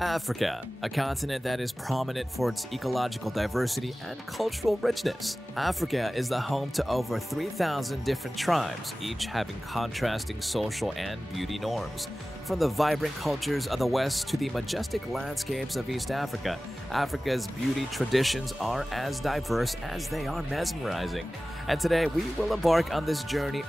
Africa, a continent that is prominent for its ecological diversity and cultural richness. Africa is the home to over 3,000 different tribes, each having contrasting social and beauty norms. From the vibrant cultures of the West to the majestic landscapes of East Africa, Africa's beauty traditions are as diverse as they are mesmerizing. And today we will embark on this journey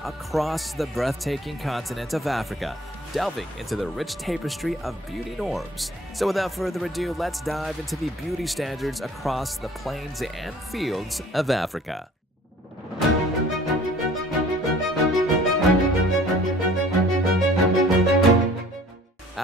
across the breathtaking continent of Africa delving into the rich tapestry of beauty norms. So without further ado, let's dive into the beauty standards across the plains and fields of Africa.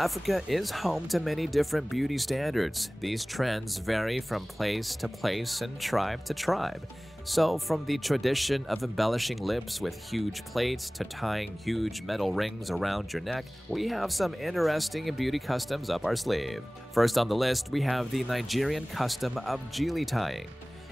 Africa is home to many different beauty standards. These trends vary from place to place and tribe to tribe. So, from the tradition of embellishing lips with huge plates to tying huge metal rings around your neck, we have some interesting beauty customs up our sleeve. First on the list, we have the Nigerian custom of gele tying,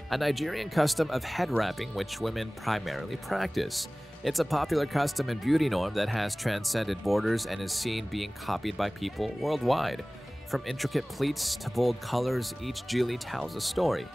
a Nigerian custom of head wrapping which women primarily practice. It's a popular custom and beauty norm that has transcended borders and is seen being copied by people worldwide. From intricate pleats to bold colors, each gele tells a story.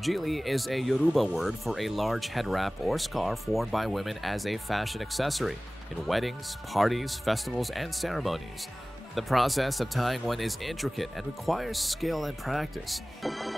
Gele is a Yoruba word for a large head wrap or scarf worn by women as a fashion accessory in weddings, parties, festivals, and ceremonies. The process of tying one is intricate and requires skill and practice.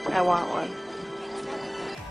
I want one.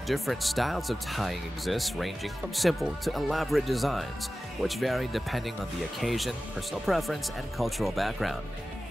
Different styles of tying exist, ranging from simple to elaborate designs, which vary depending on the occasion, personal preference, and cultural background.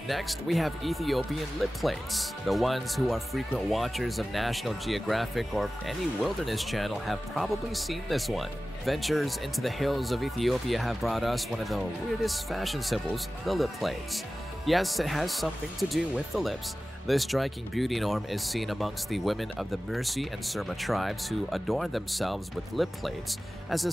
Next, we have Ethiopian lip plates. The ones who are frequent watchers of National Geographic or any wilderness channel have probably seen this one. Ventures into the hills of Ethiopia have brought us one of the weirdest fashion symbols, the lip plates. Yes, it has something to do with the lips. This striking beauty norm is seen amongst the women of the Mursi and Surma tribes who adorn themselves with lip plates as a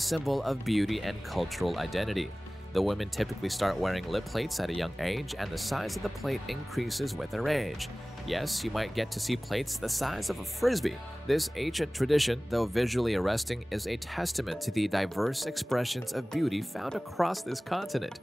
symbol of beauty and cultural identity. The women typically start wearing lip plates at a young age, and the size of the plate increases with their age. Yes, you might get to see plates the size of a frisbee. This ancient tradition, though visually arresting, is a testament to the diverse expressions of beauty found across this continent.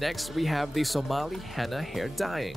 Next, we have the Somali henna hair dyeing.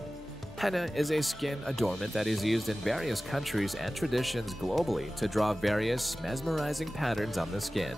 Henna is a skin adornment that is used in various countries and traditions globally to draw various mesmerizing patterns on the skin.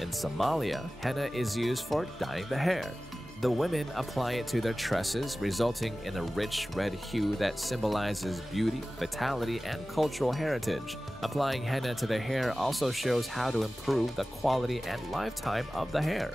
In Somalia, henna is used for dyeing the hair. The women apply it to their tresses, resulting in a rich red hue that symbolizes beauty, vitality, and cultural heritage. Applying henna to the hair also shows how to improve the quality and lifetime of the hair.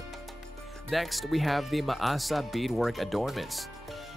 Next, we have the Maasai beadwork adornments.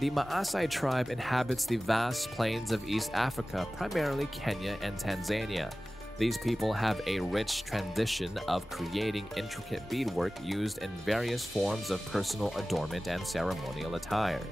The Maasai tribe inhabits the vast plains of East Africa, primarily Kenya and Tanzania. These people have a rich tradition of creating intricate beadwork used in various forms of personal adornment and ceremonial attire.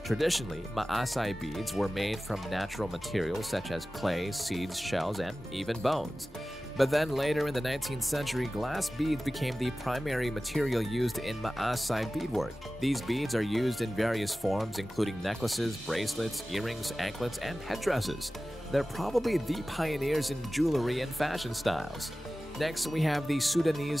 Traditionally, Maasai beads were made from natural materials such as clay, seeds, shells, and even bones. But then later in the 19th century, glass beads became the primary material used in Maasai beadwork. These beads are used in various forms including necklaces, bracelets, earrings, anklets, and headdresses. They're probably the pioneers in jewelry and fashion styles. Next, we have the Sudanese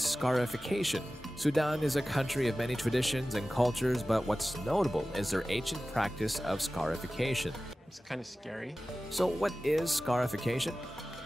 scarification. Sudan is a country of many traditions and cultures, but what's notable is their ancient practice of scarification. It's kind of scary. So, what is scarification?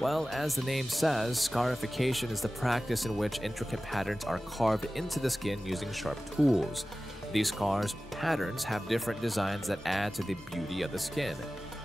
Well, as the name says, scarification is the practice in which intricate patterns are carved into the skin using sharp tools. These scars patterns have different designs that add to the beauty of the skin.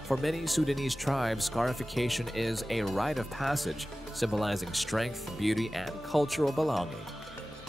For many Sudanese tribes, scarification is a rite of passage, symbolizing strength, beauty, and cultural belonging.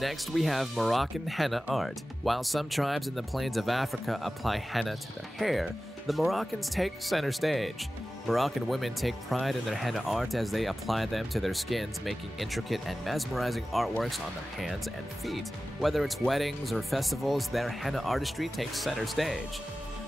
Next, we have Moroccan henna art. While some tribes in the plains of Africa apply henna to their hair, the Moroccans take center stage. Moroccan women take pride in their henna art as they apply them to their skins, making intricate and mesmerizing artworks on their hands and feet. Whether it's weddings or festivals, their henna artistry takes center stage.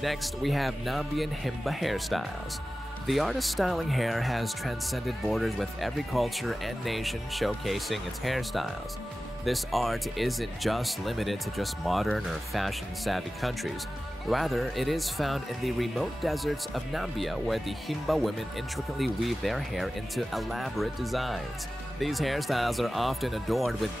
Next, we have Namibian Himba hairstyles. The artist styling hair has transcended borders with every culture and nation showcasing its hairstyles. This art isn't just limited to just modern or fashion-savvy countries. Rather, it is found in the remote deserts of Namibia where the Himba women intricately weave their hair into elaborate designs. These hairstyles are often adorned with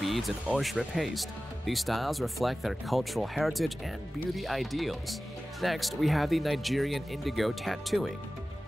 beads and ochre paste. These styles reflect their cultural heritage and beauty ideals. Next, we have the Nigerian indigo tattooing.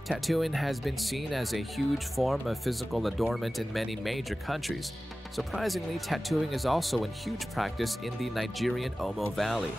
Tattooing has been seen as a huge form of physical adornment in many major countries. Surprisingly, tattooing is also in huge practice in the Nigerian Omo Valley.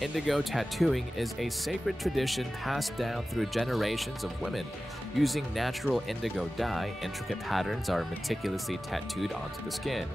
Indigo tattooing is a sacred tradition passed down through generations of women. Using natural indigo dye, intricate patterns are meticulously tattooed onto the skin.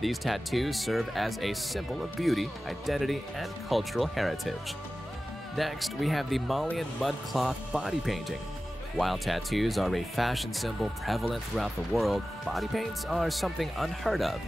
These tattoos serve as a symbol of beauty, identity, and cultural heritage. Next, we have the Malian mudcloth body painting. While tattoos are a fashion symbol prevalent throughout the world, body paints are something unheard of.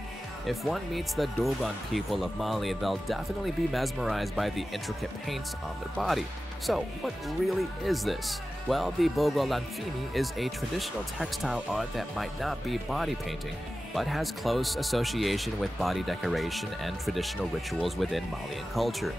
If one meets the Dogon people of Mali, they'll definitely be mesmerized by the intricate paints on their body. So, what really is this? Well, the Bogolanfini is a traditional textile art that might not be body painting, but has close association with body decoration and traditional rituals within Malian culture.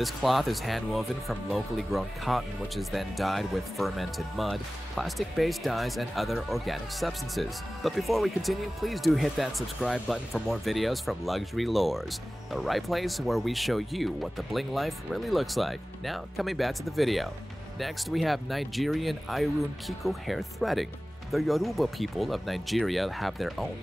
This cloth is hand-woven from locally grown cotton which is then dyed with fermented mud, plastic-based dyes, and other organic substances. But before we continue, please do hit that subscribe button for more videos from Luxury Lores, the right place where we show you what the bling life really looks like. Now, coming back to the video. Next, we have Nigerian Irun Kiko hair threading. The Yoruba people of Nigeria have their own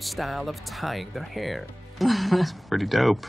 style of tying their hair. It's pretty dope.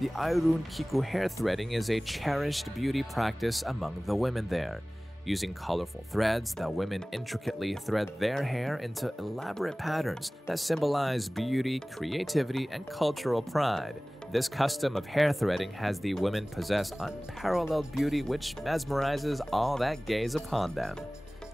The Irun Kiko hair threading is a cherished beauty practice among the women there. Using colorful threads, the women intricately thread their hair into elaborate patterns that symbolize beauty, creativity, and cultural pride. This custom of hair threading has the women possess unparalleled beauty which mesmerizes all that gaze upon them.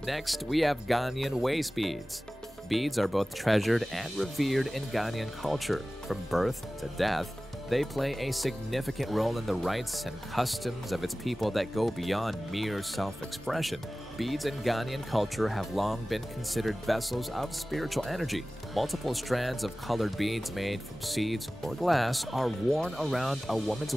Next, we have Ghanaian waist beads. Beads are both treasured and revered in Ghanaian culture. From birth to death, they play a significant role in the rites and customs of its people that go beyond mere self expression. Beads in Ghanaian culture have long been considered vessels of spiritual energy. Multiple strands of colored beads made from seeds or glass are worn around a woman's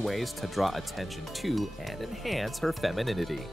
waist to draw attention to and enhance her femininity.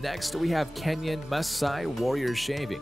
Next, we have Kenyan Maasai warrior shaving.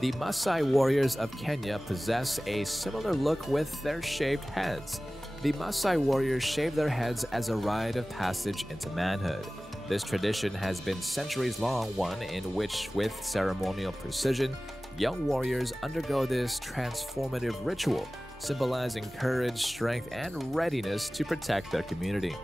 The Maasai warriors of Kenya possess a similar look with their shaved heads. The Maasai warriors shave their heads as a rite of passage into manhood. This tradition has been centuries long one in which, with ceremonial precision, young warriors undergo this transformative ritual, symbolizing courage, strength, and readiness to protect their community.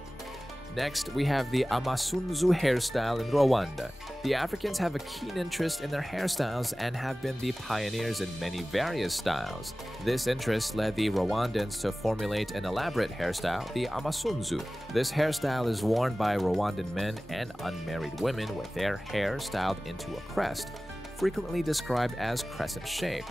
Next, we have the Amasunzu hairstyle in Rwanda. The Africans have a keen interest in their hairstyles and have been the pioneers in many various styles. This interest led the Rwandans to formulate an elaborate hairstyle, the Amasunzu. This hairstyle is worn by Rwandan men and unmarried women with their hair styled into a crest, frequently described as crescent shape.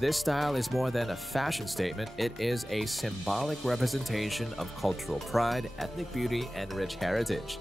This style is more than a fashion statement, it is a symbolic representation of cultural pride, ethnic beauty, and rich heritage.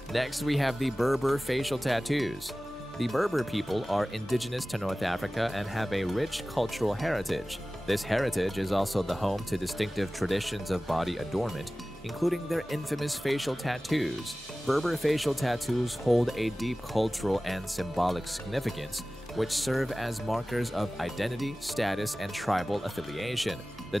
Next, we have the Berber facial tattoos. The Berber people are indigenous to North Africa and have a rich cultural heritage. This heritage is also the home to distinctive traditions of body adornment, including their infamous facial tattoos. Berber facial tattoos hold a deep cultural and symbolic significance, which serve as markers of identity, status, and tribal affiliation. The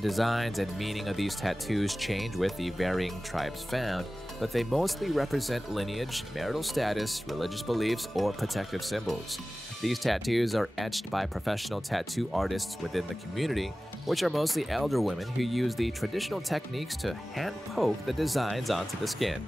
designs and meaning of these tattoos change with the varying tribes found, but they mostly represent lineage, marital status, religious beliefs, or protective symbols. These tattoos are etched by professional tattoo artists within the community, which are mostly elder women who use the traditional techniques to hand poke the designs onto the skin.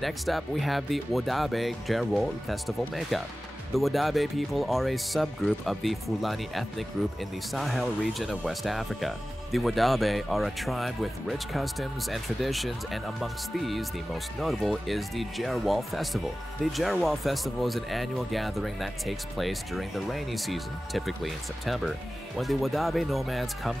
Next up, we have the Wodaabe Gerewol Festival makeup. The Wodaabe people are a subgroup of the Fulani ethnic group in the Sahel region of West Africa. The Wodaabe are a tribe with rich customs and traditions, and amongst these, the most notable is the Gerewol Festival. The Gerewol Festival is an annual gathering that takes place during the rainy season, typically in September, when the Wodaabe nomads come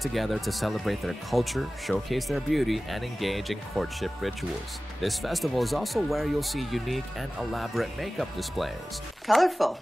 together to celebrate their culture, showcase their beauty, and engage in courtship rituals. This festival is also where you'll see unique and elaborate makeup displays. Colorful.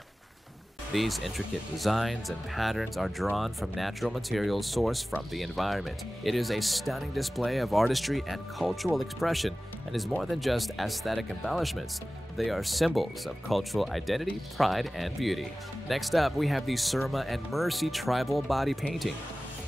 These intricate designs and patterns are drawn from natural materials sourced from the environment. It is a stunning display of artistry and cultural expression and is more than just aesthetic embellishments. They are symbols of cultural identity, pride, and beauty. Next up, we have the Surma and Mursi tribal body painting.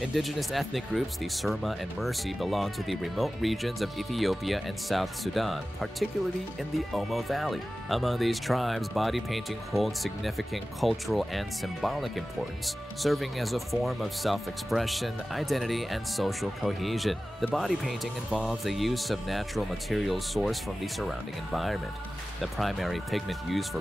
Indigenous ethnic groups, the Surma and Mursi, belong to the remote regions of Ethiopia and South Sudan, particularly in the Omo Valley. Among these tribes, body painting holds significant cultural and symbolic importance, serving as a form of self-expression, identity, and social cohesion. The body painting involves the use of natural materials sourced from the surrounding environment. The primary pigment used for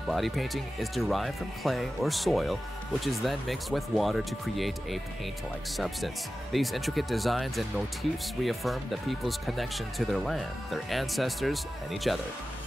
body painting is derived from clay or soil which is then mixed with water to create a paint-like substance. These intricate designs and motifs reaffirm the people's connection to their land, their ancestors, and each other.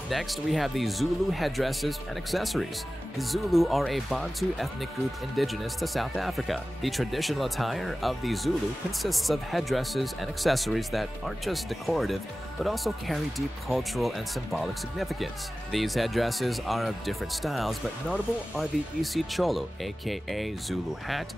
Next, we have the Zulu headdresses and accessories. The Zulu are a Bantu ethnic group indigenous to South Africa. The traditional attire of the Zulu consists of headdresses and accessories that aren't just decorative, but also carry deep cultural and symbolic significance. These headdresses are of different styles, but notable are the isicholo, aka Zulu hat,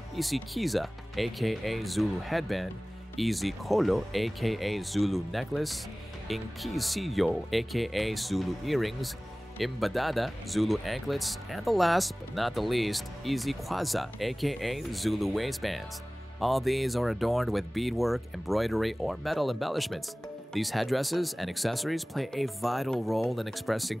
isikiza, aka Zulu headband, izikolo, aka Zulu necklace, inkisiyo, aka Zulu earrings, Imbadada, Zulu anklets, and the last but not the least, Izikwaza, aka Zulu waistbands. All these are adorned with beadwork, embroidery, or metal embellishments. These headdresses and accessories play a vital role in expressing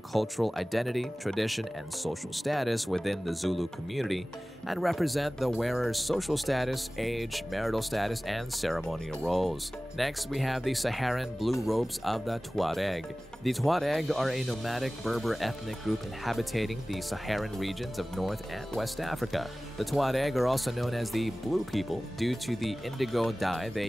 cultural identity, tradition, and social status within the Zulu community and represent the wearer's social status, age, marital status, and ceremonial roles. Next, we have the Saharan blue robes of the Tuareg. The Tuareg are a nomadic Berber ethnic group inhabiting the Saharan regions of North and West Africa. The Tuareg are also known as the Blue People due to the indigo dye they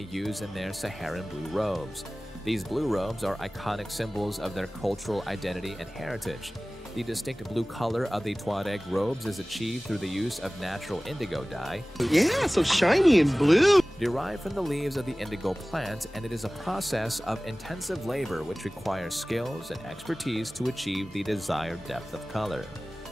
use in their Saharan blue robes. These blue robes are iconic symbols of their cultural identity and heritage. The distinct blue color of the Tuareg robes is achieved through the use of natural indigo dye. Yeah, so shiny and blue. Derived from the leaves of the indigo plant, and it is a process of intensive labor which requires skills and expertise to achieve the desired depth of color.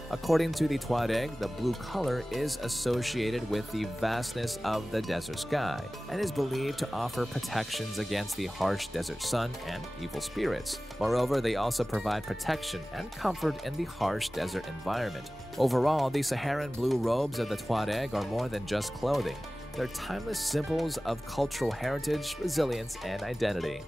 According to the Tuareg, the blue color is associated with the vastness of the desert sky and is believed to offer protections against the harsh desert sun and evil spirits. Moreover, they also provide protection and comfort in the harsh desert environment. Overall, the Saharan blue robes of the Tuareg are more than just clothing. They're timeless symbols of cultural heritage, resilience, and identity.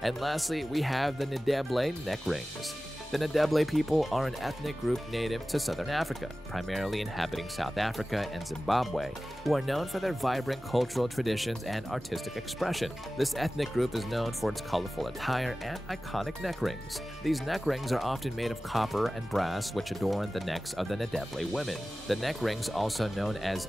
And lastly, we have the Ndebele neck rings. The Ndebele people are an ethnic group native to southern Africa, primarily inhabiting South Africa and Zimbabwe, who are known for their vibrant cultural traditions and artistic expression. This ethnic group is known for its colorful attire and iconic neck rings. These neck rings are often made of copper and brass, which adorn the necks of the Ndebele women. The neck rings, also known as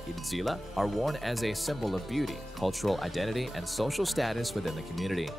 idzila, are worn as a symbol of beauty, cultural identity, and social status within the community.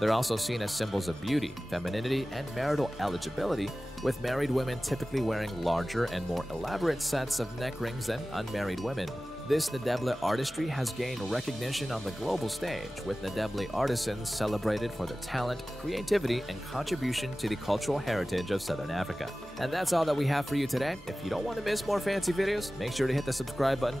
They're also seen as symbols of beauty, femininity, and marital eligibility, with married women typically wearing larger and more elaborate sets of neck rings than unmarried women. This Ndebele artistry has gained recognition on the global stage, with Ndebele artisans celebrated for their talent, creativity, and contribution to the cultural heritage of Southern Africa. And that's all that we have for you today. If you don't want to miss more fancy videos, make sure to hit the subscribe button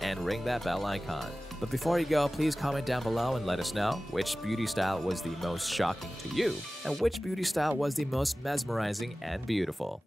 and ring that bell icon. But before you go, please comment down below and let us know which beauty style was the most shocking to you, and which beauty style was the most mesmerizing and beautiful.